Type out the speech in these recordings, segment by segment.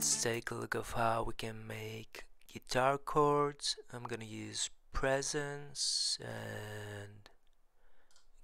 let's take a look of how we can make guitar chords. I'm gonna use presence and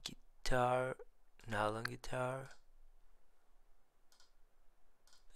guitar, nylon guitar.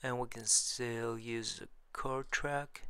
And we can still use a chord track.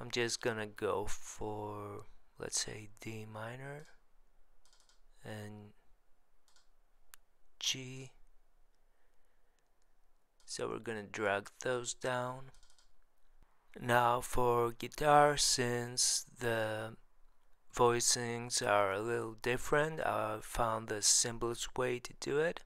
I'm just gonna go for let's say D minor and G so we're gonna drag those down. Now for guitar since the voicings are a little different I found the simplest way to do it.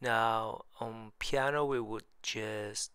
Now on piano we would just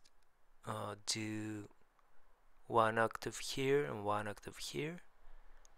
uh, do one octave here and one octave here.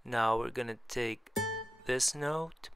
Now we're gonna take this note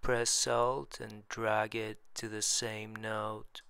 press alt and drag it to the same note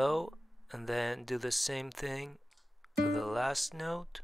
below and then do the same thing with the last note.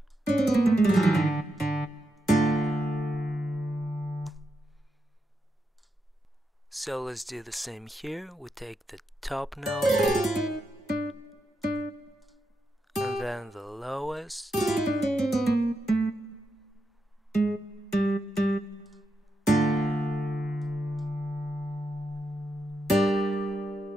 So let's do the same here. We take the top note and then the lowest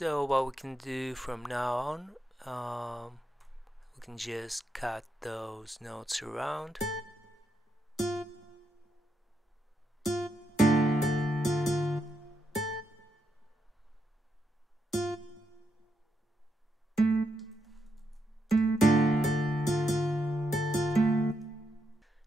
So what we can do from now on, um, we can just cut those notes around.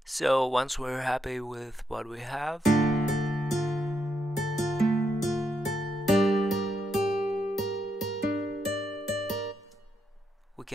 So once we're happy with what we have,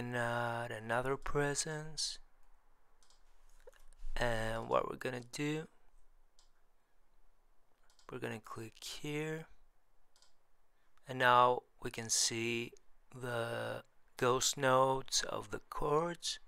add another presence. And what we're gonna do we're gonna click here. And now we can see the ghost notes of the chords.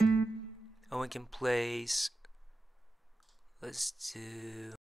And we can place let's do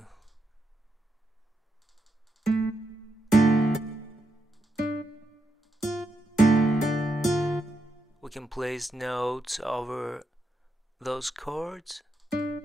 we can place notes over those chords. We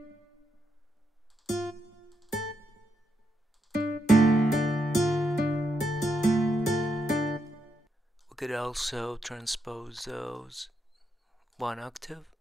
could also transpose those one octave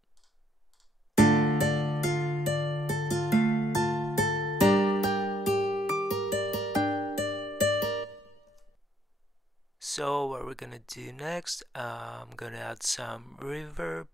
So what we're gonna do next, I'm gonna add some reverb.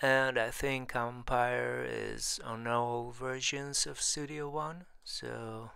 And I think Ampere is on all versions of Studio One, so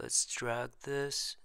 let's drag this.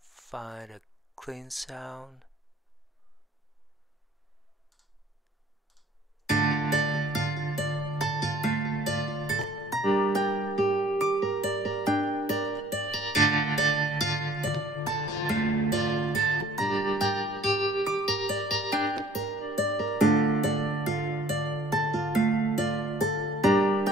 Find a clean sound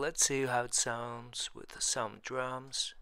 let's see how it sounds with some drums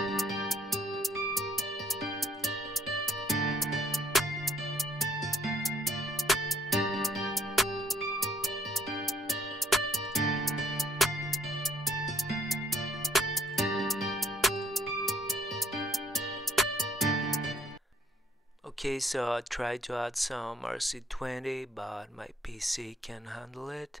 Okay, so I tried to add some RC20 but my PC can't handle it.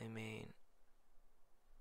I mean,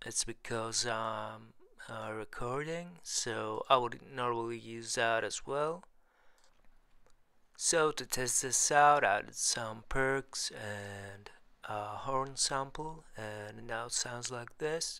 it's because I'm uh, recording, so I would normally use that as well. So to test this out, I added some perks and a horn sample and now it sounds like this.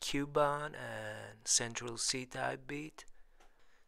Cuban and Central Cee type beat.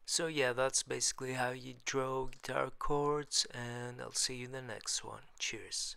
So yeah, that's basically how you draw guitar chords and I'll see you in the next one. Cheers.